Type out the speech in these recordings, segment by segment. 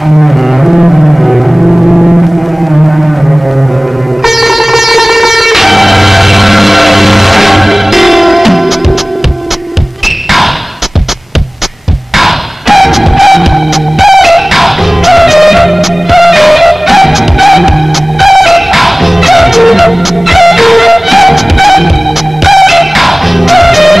పట్టింది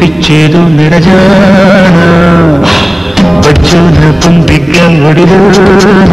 పిచ్చేదు బజ్జోన పొందిగ్గ ఒడిలోన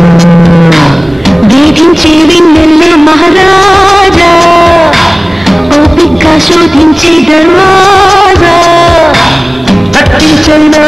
వేధించే వెన్నెల్ల మహారాజా ఓపిక శోధించే దర్వాజా తట్టించైనా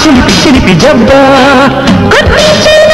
చిలిపి చిలిపి జబ్బా. కొట్టించిన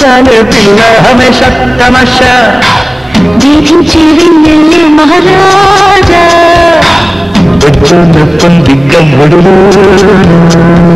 చాలే పిల్ల హమేష తమాషా వెన్నెల్ల மகாராஜா பெற்றோன பொந்திக்க முடியும்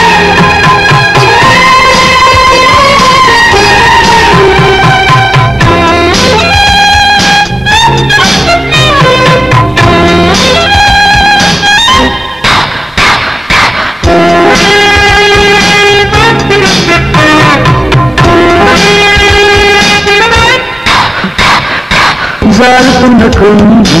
జారుతున్న కొంగు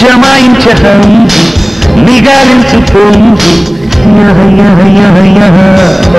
జమాయించ హంగు నిగారించు పొంగు.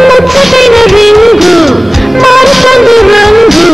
ముచ్చటైన రింగు మారుతుంది రంగు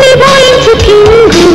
నివాయించు కింగు.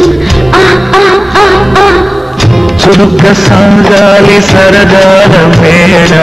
చురుక్క సాగాలి సరదాల మేడ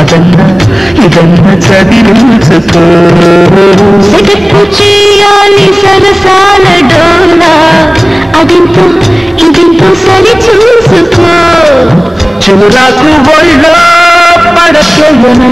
అదన్న ఇదన్న చదివించుకో. చేయాలి సరసాల డోలా. అదింతో ఇదింతో సరి చూసుకో. చివురాకు ఒళ్ళో పడకేయనా.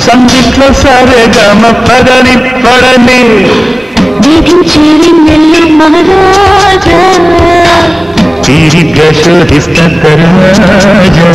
సందిట్లో సరేగమ పదని పడని మహారాజా. తీరిగ్గా శోధిస్త రాజా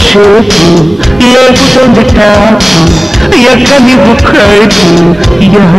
షేపు ఏపుతుంది టాపు ఎక్కని యహ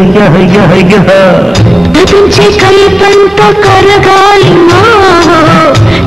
నటించే కల్పంత కరగాలి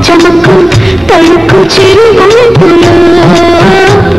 చమకు తడుకు చిరువంపులో.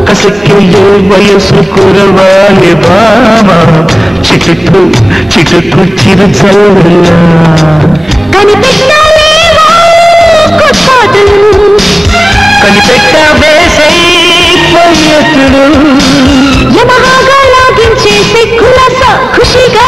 కసక్కిలో వయసు కురవాలి బామ చిటుకు చిటుకు చిరుచల్లా కనిపెట్టాలేవో కొట్టాదులు కనిపెట్ట పోయేతుడు యమహాగా లాగించే సిగ్గులస ఖుషిగా.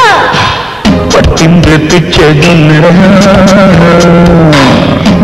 పట్టింది పిచ్చదున్నరా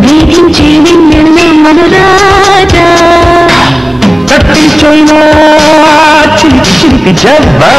వేధించే వెన్నెల మనరాజా. తట్టించైనా చిలిపి చిలిపి జబ్బా.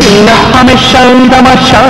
పిల్ల హమేషా తమాషా